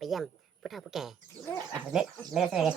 ไปเยี่ยมผู้เฒ่าผู้แก่เละเละใช่ไหม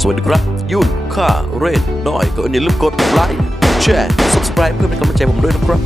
สวัสดีครับ ยุ่นค่าเรนน้อยก็อย่าลืมกดไลค์แชร์ subscribe เพื่อเป็นกำลังใจผมด้วยนะครับ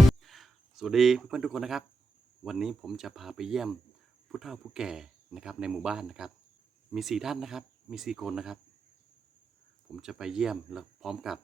สวัสดีเพื่อนๆทุกคนนะครับ วันนี้ผมจะพาไปเยี่ยมผู้เฒ่าผู้แก่นะครับ ในหมู่บ้านนะครับ มีสี่ท่านนะครับ มีสี่คนนะครับ ผมจะไปเยี่ยมแล้วพร้อมกับ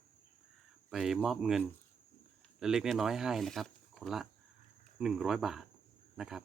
ไปมอบเงินเล็กๆน้อยๆให้นะครับ คนละหนึ่งร้อยบาทนะครับ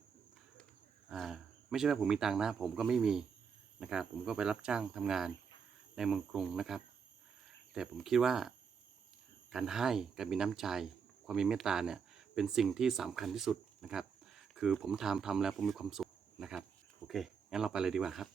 อ่าไม่ใช่ว่าผมมีตังค์นะ ผมก็ไม่มีนะครับ ผมก็ไปรับจ้างทำงานในเมืองกรุงนะครับ แต่ผมคิดว่าการให้การมีน้ำใจ ความมีเมตตาเนี่ยเป็นสิ่งที่สำคัญที่สุดนะครับ คือผมทำทำแล้วผมมีความสุขนะครับโอเคงั้นเราไปเลยดีกว่าครับ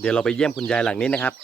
เดี๋ยวเราไปเยี่ยมคุณยายหลังนี้นะครับ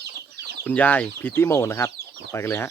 คุณยายพีติโมนะครับ ไปกันเลยฮะ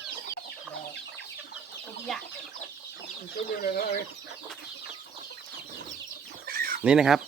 นี่นะครับ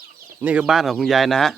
นี่คือบ้านของคุณยายนะฮะ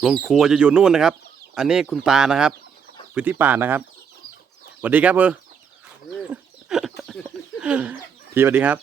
โรงครัวจะอยู่นู่นนะครับ อันนี้คุณตานะครับพื้นที่ป่านนะครับสวัสดีครับเออพี่สวัสดีครับ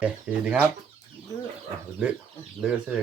เอ้ยสวัสดีครับอะลึกลึกใช่ไหม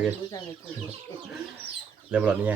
เรียบร้อยนี่ไง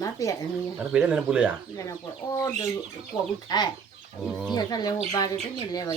มาเปียอันนี้อันนั้นไปได้เลยนะปุเลยอะแล้วเราก็โอ้ดูกลัวผู้ชายอ๋อเนี่ยถ้าเราบาร์ก็เนี่ยเลยไป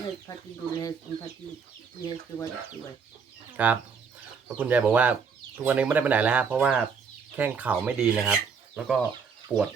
เนี่ยพัดดูเลยพัดเนี่ยคือว่าคือว่าครับเพราะคุณยายบอกว่า ทุกวันนี้ไม่ได้ไปไหนแล้วฮะเพราะว่าแข้งเข่าไม่ดีนะครับ แล้วก็ปวด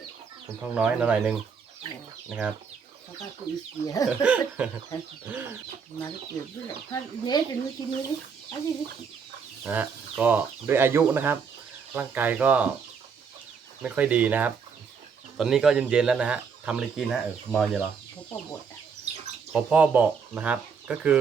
เป็นท้องน้อยหน่อยนึงนะครับเขาก็คือเสียมาเกี่ยวด้วยพัดเนี่ยจะมีที่นี่อันนี้นะฮะก็ด้วยอายุนะครับ ร่างกายก็ไม่ค่อยดีนะครับ ตอนนี้ก็เย็นๆแล้วนะฮะทำอะไรกินฮะเออมอนอยู่เหรอเขาก็บดอะ พอพ่อบอกนะครับ ก็คือ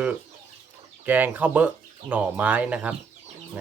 แกงข้าวเบอะหน่อไม้นะครับแหม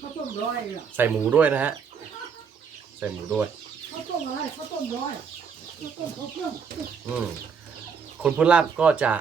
เขาต้มร้อยเหรอใส่หมูด้วยนะฮะใส่หมูด้วยเขาต้มร้อยเขาต้มร้อยเขาต้มเขาเพิ่มอืมคนพุทธลาบก็จะ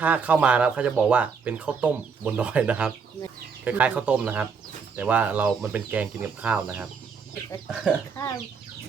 ถ้าเข้ามาแล้วเขาจะบอกว่าเป็นข้าวต้มบนดอยนะครับคล้ายๆข้าวต้มนะครับ แต่ว่าเรามันเป็นแกงกินกับข้าวนะครับ ข้าว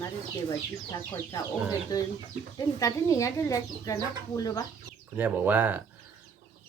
มาเกี่ยวกับที่ชาคนชาโอ้เดินเดินเดินแต่ที่นี่นะเดินเลยกันนักคูเลยวะคุณยายบอกว่า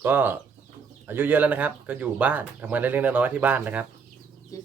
ก็อายุเยอะแล้วนะครับ ก็อยู่บ้านทำงานเล็กๆน้อยๆที่บ้านนะครับ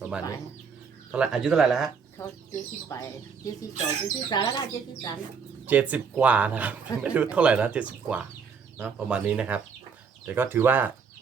ประมาณนี้ เท่าไหร่อายุเท่าไหร่แล้วฮะเขาเจ็ดสิบแปดเจ็ดสิบสองเจ็ดสิบสามแล้วก็เจ็ดสิบสามเจ็ดสิบกว่านะครับ ไม่รู้เท่าไหร่นะเจ็ดสิบกว่าเนอะประมาณนี้นะครับ แต่ก็ถือว่า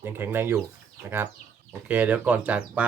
ยังแข็งแรงอยู่นะครับ โอเค เดี๋ยวก่อนจากไป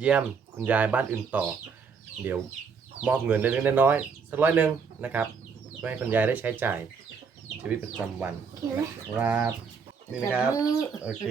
เยี่ยมคุณยายบ้านอื่นต่อ เดี๋ยว มอบเงินเล็กๆน้อยๆสักร้อยหนึ่งนะครับเพื่อให้คุณยายได้ใช้จ่ายชีวิตประจำวันนะครับนี่นะครับ โอเค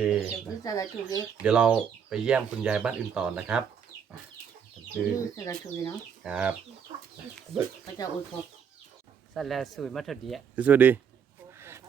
ซื้อสลัดชูเลยเดี๋ยวเราไปเยี่ยมคุณยายบ้านอื่นต่อนะครับซื้อสลัดชูเลยเนาะครับพระเจ้าอวยพรสลัดสูตรมัธดีสวัสดี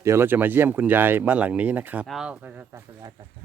เดี๋ยวเราจะมาเยี่ยมคุณยายบ้านหลังนี้นะครับเอาไปตัดสลัดตัดตั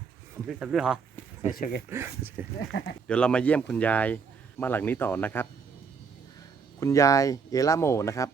ดตัดด้วยเหรอใช่ใช่เดี๋ยวเรามาเยี่ยมคุณยายบ้านหลังนี้ต่อนะครับ คุณยายเอลาโมนะครับ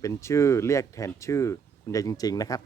เป็นชื่อเรียกแทนชื่อคุณยายจริง ๆ นะครับ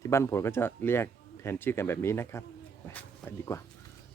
ที่บ้านผมก็จะเรียกแทนชื่อกันแบบนี้นะครับ ไปไปดีกว่า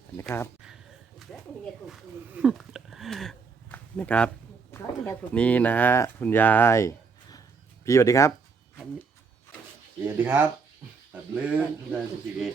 ไปนะครับ นะครับ นี่นะฮะคุณยาย พี่สวัสดีครับพี่สวัสดีครับตัดลื่นคุณยายสุขีเดช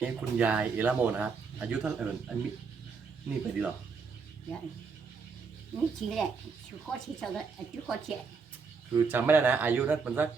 นี่คุณยายเอลาโมนะครับอายุเท่าไหร่เอิญอันนี้นี่ไปดีเหรอ นี่ทีแรกชูข้อที่สองชูข้อที่คือจำไม่ได้นะ อายุนั้นมันสัก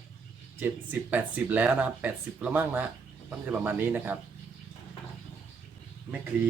เจ็ดสิบแปดสิบแล้วนะแปดสิบแล้วมั้งนะมันจะประมาณนี้นะครับแม่คลี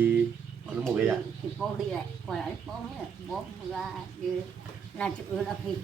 มันรู้หมดเลยอะพ่อเฮียก่อนไอ้พ่อเฮียบอกว่าเดี๋ยวน่าจะเออละพี่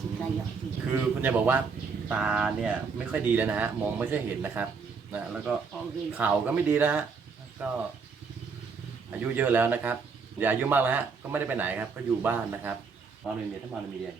สิกายอคือคุณยายบอกว่าตาเนี่ยไม่ค่อยดีแล้วนะฮะมองไม่ค่อยเห็นนะครับนะแล้วก็พ่อเฮียเข่าก็ไม่ดีแล้วฮะก็อายุเยอะแล้วนะครับ อย่าอายุมากแล้วฮะก็ไม่ได้ไปไหนครับ ก็อยู่บ้านนะครับมาเรียนถ้ามาเรียน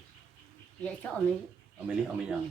เดี๋ยวชอบมีเอาไม่รีเอาไม่ยอม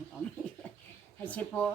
ให้เฉพาะ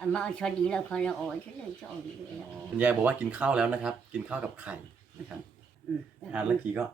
อามาชอบดีแล้วคนละโอ้ยฉันเลยชอบดีคุณยายบอกว่ากินข้าวแล้วนะครับ กินข้าวกับไข่นะครับทานแล้วทีก็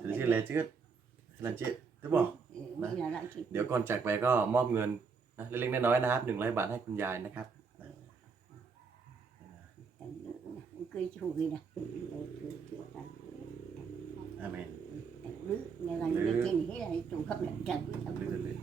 เดี๋ยวชื่ออะไรชื่ออะไรชื่อที่บอกเดี๋ยวก่อนจากไปก็มอบเงินนะเล็กๆน้อยๆนะครับหนึ่งร้อยบาทให้คุณยายนะครับ เคยชูดีนะอาเมนในวันนี้กินให้อะไรตัวเขาแบบจังเรื่อย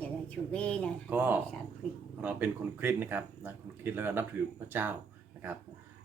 จะได้ชูเบ้นะก็สามคลิปเราเป็นคนคริสต์นะครับนะคนคริสต์แล้วก็นับถือพระเจ้านะครับ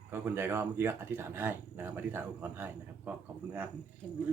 ก็คุณยายก็เมื่อกี้ก็อธิษฐานให้นะครับอธิษฐานอวยพรให้นะครับก็ขอบคุณครับจะมี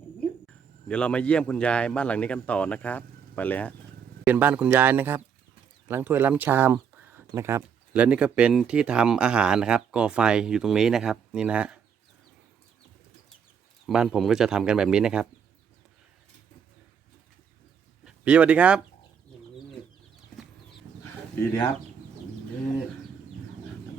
จะมีเดี๋ยวเรามาเยี่ยมคุณยายบ้านหลังนี้กันต่อนะครับ ไปเลยฮะเป็นบ้านคุณยายนะครับล้างถ้วยล้างชามนะครับ แล้วนี่ก็เป็นที่ทำอาหารนะครับก่อไฟอยู่ตรงนี้นะครับ นี่นะฮะบ้านผมก็จะทำกันแบบนี้นะครับ พี่สวัสดีครับ พี่ดีครับ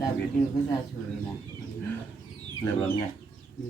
Da biyu ka sa shuri na. เร็วแล้วเนี่ย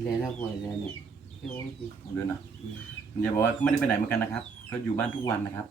Le na ko da ne. Ke wo ji. เดือนนะคุณยายบอกว่าไม่ได้ไปไหนเหมือนกันนะครับ ก็อยู่บ้านทุกวันนะครับ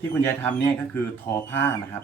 ที่คุณยายทำเนี่ยก็คือทอผ้านะครับ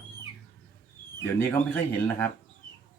เดี๋ยวนี้ก็ไม่ค่อยเห็นนะครับ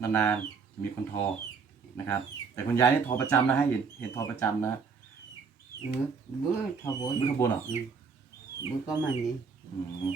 นานๆมีคนทอนะครับ แต่คุณยายนี่ทอประจำนะให้เห็นเห็นทอประจำนะ Ừ, bữa thọ bố. มือขบวนเหรอ Ừ. Bữa có mà ni. อืม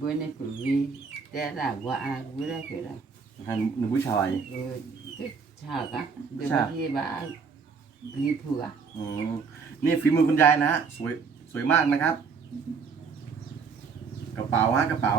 Bữa này của vi. Té là qua a bữa đó cái đó. ท่านหนึ่งผู้ชาย Ừ, cái chả cả. Để Chả. mà khi bà đi thua. อืมนี่ฝีมือคุณยายนะฮะสวยสวยมากนะครับ กระเป๋าฮะกระเป๋า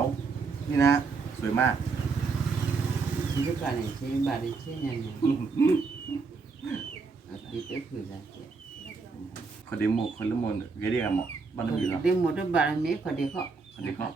นี่นะฮะ สวยมากชีวิตบาลีชีวิตบาลีชื่อยังไงชีวิตคืออะไรเขาเดโมคนละมดเกเรียงหมอบ้านมีหรอเดโมด้วยบาลีเขาเดียเขาเขาเดียเขา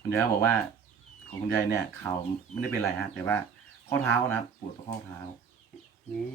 คุณยายบอกว่า ของคุณยายเนี่ยเขาไม่ได้เป็นไรฮะแต่ว่าข้อเท้านะปวดตรงข้อเท้านี่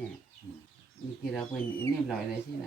ขี่เราเป็นนี่ลอยอะไรที่ไหน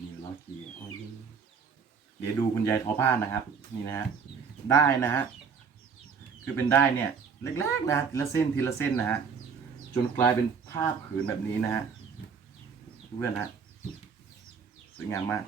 มีร้อยกี่เดี๋ยวดูคุณยายทอผ้านะครับ นี่นะฮะ ได้นะฮะคือเป็นได้เนี่ยเล็กๆนะฮะทีละเส้นทีละเส้นนะฮะจนกลายเป็นผ้าผืนแบบนี้นะฮะเพื่อนๆนะฮะสวยงามมาก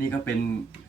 นี่ก็เป็น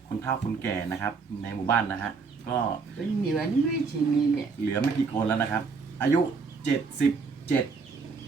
คนเฒ่าคนแก่นะครับ ในหมู่บ้านนะฮะก็ Bên nhiều anh mới chỉ mi lệ. เหลือไม่กี่คนแล้วนะครับ อายุเจ็ดสิบเจ็ด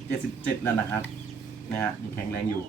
เจ็ดสิบเจ็ดแล้วนะครับนะฮะยังแข็งแรงอยู่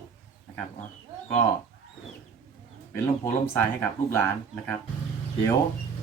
นะครับอ๋อก็ เป็นลมโพลมทรายให้กับลูกหลานนะครับ เดี๋ยว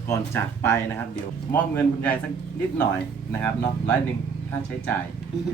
ก่อนจากไปนะครับ เดี๋ยวมอบเงินคุณยายสักนิดหน่อยนะครับเนาะร้อยหนึ่งค่าใช้จ่าย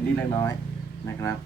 นิดๆน้อยนะครับ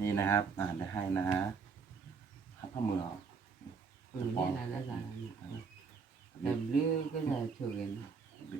นี่นะครับอ่านได้ให้นะฮะครับพ่อมือเหรอ Ừ, đây là là là. Tầm lư cái giờ chuột này.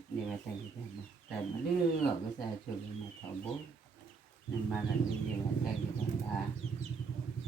Này là thành cái này. Tầm lư ở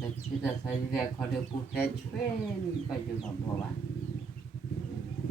cái giờ chuột này mà thọ bố. Nhưng mà là như vậy là thành cái này là. Thật sự là phải ra khỏi được cuộc thế chuyên phải dùng vào bộ bạn.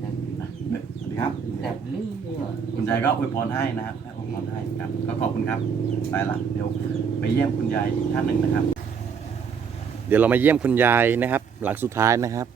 Tầm สวัสดีครับ tầm lư ở คุณยายก็อวยพรให้นะครับให้อวยพรให้ครับ ก็ขอบคุณครับไปละเดี๋ยวไปเยี่ยมคุณยายอีกท่านหนึ่งนะครับ เดี๋ยวเรามาเยี่ยมคุณยายนะครับ หลังสุดท้ายนะครับ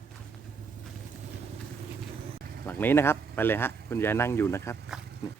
หลังนี้นะครับ ไปเลยฮะ คุณยายนั่งอยู่นะครับนี่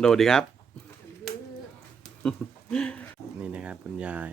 โดดดีครับ นี่นะครับคุณยาย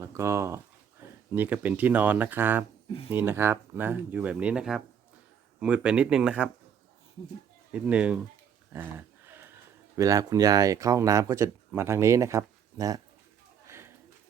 แล้วก็นี่ก็เป็นที่นอนนะครับ นี่นะครับนะอยู่แบบนี้นะครับ มืดไปนิดนึงนะครับ นิดนึงอ่าเวลาคุณยายเข้าห้องน้ำก็จะมาทางนี้นะครับนะ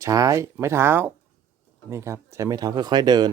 ใช้ไม้เท้านี่ครับใช้ไม้เท้าค่อย ๆเดิน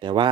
แต่ว่า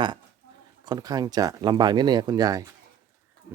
ค่อนข้างจะลำบากนิดนึงคุณยาย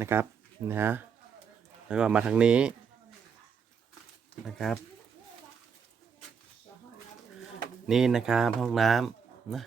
นะครับนะฮะแล้วก็มาทางนี้นะครับ นี่นะครับห้องน้ำนะ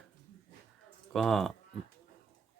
ก็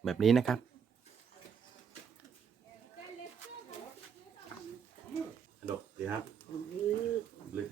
แบบนี้นะครับ ดกดีครับลึก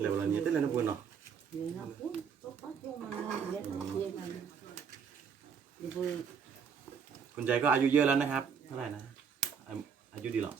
เร็วแล้วนี้เต้นเลยนะปุ้นเนาะคุณยายก็อายุเยอะแล้วนะครับ เท่าไหร่นะอาอายุดีหรอ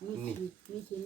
mi chỉ mi chỉ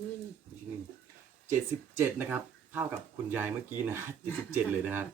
mi เจ็ดนะครับเท่ากับคุณยายเมื่อกี้นะเจ็ดสิบเจ็ดเลยนะครับ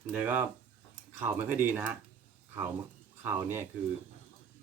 คุณยายก็เข่าไม่ค่อยดีนะฮะเข่าเข่าเนี่ยคือ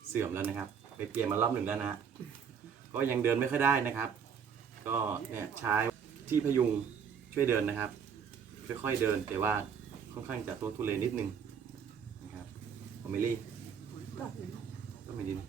เสื่อมแล้วนะครับ ไปเปลี่ยนมารอบหนึ่งแล้วนะฮะก็ยังเดินไม่ค่อยได้นะครับ ก็เนี่ยใช้ที่พยุงช่วยเดินนะครับ ค่อยๆเดินแต่ว่าค่อนข้างจะตัวทุเรนิดนึงนะครับโอเมลี่ก็ไม่ดีน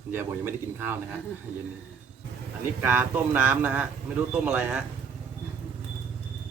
คุณยายบอกยังไม่ได้กินข้าวนะฮะเย็นนี้ อันนี้กาต้มน้ำนะฮะ ไม่รู้ต้มอะไรฮะ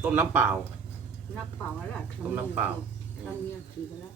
ต้มน้ำเปล่า nó bảo là Không nắm bảo. không nhiều chỉ có đó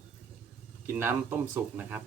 กินน้ำต้มสุกนะครับ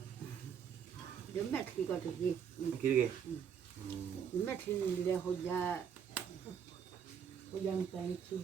đến mẹ thì có được gì คิดดูดิอืม đến mẹ thì là hồi giờ ก็ยังแปลงชื่อ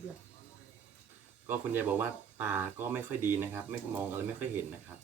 ก็คุณยายบอกว่าตาก็ไม่ค่อยดีนะครับ ไม่มองอะไรไม่ค่อยเห็นนะครับ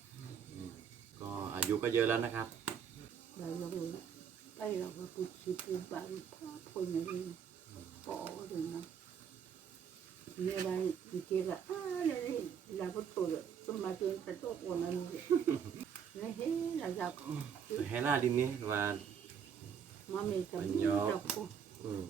อืมก็อายุก็เยอะแล้วนะครับเราเราไปเราก็พูดชื่อคือบ้านพ่อคนนี้ปอเลยนะเนี่ยวันที่เจ้าอ่าเลยเรา ก็ตัวสมัยจนแต่ตัวคนนั้นนี่เฮ้เราจะแฮน่าดินนี้ว่ามาเมตามีเราก็อืม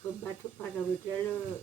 เป็นบัตรพาราวิทยาเลย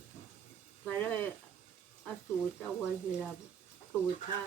ไปเลยอาสูจะวันเวลาตัวท่า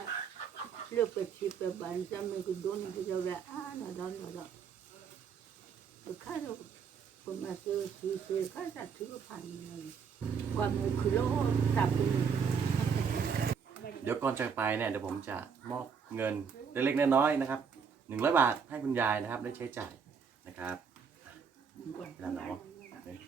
เลือกไปชิไปบ้านจะไม่กุดนก็จะแบบอ่าน่ารักน่าด้าเราคนมาซื้อซื้อซื้อข้าจะถือ ผ่านเลยความมือคือโลตับเป็นเดี๋ยวก่อนจากไปเนี่ยเดี๋ยวผมจะมอบเงินเล็กๆน้อยๆนะครับหนึ่งร้อยบาทให้คุณยายนะครับ ได้ใช้จ่ายนะครับเวลาเนาะเนี่ย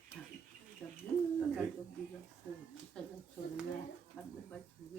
จะบู๊จะจะดีจะสูจะจะสูนะมันเป็นบัตรเว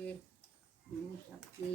มีสักที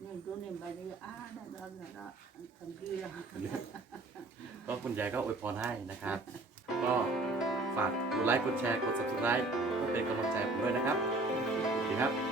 เนี่ยดูเนี่ยไปเลยอ่าน่ารักน่ารักทำดีละ ก็คุณ ยายก็อวยพรให้นะครับ ก็ฝากกดไลค์กดแชร์กด subscribe เพื่อเป็นกำลังใจผมด้วยนะครับดีครับ